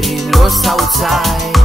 getting lost outside.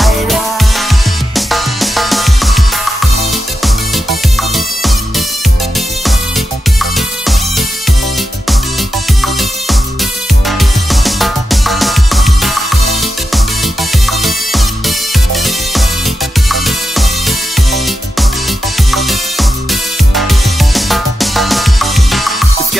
Inside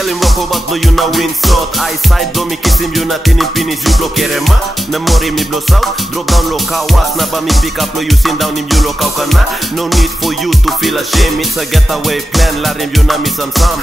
ya. Skellim wako bat do you na win sot Eyesight do mi kisim you na tinin pinis you blokere eh, ma? Na mori mi blow out Drop down low kawas Na ba mi pick up no you sit down him you low kau kana No need for you to feel ashamed. It's a getaway plan Larim you na mi sam sam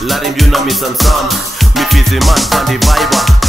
Larim you na mi sam sam Mi fizi man pan di vibe ah.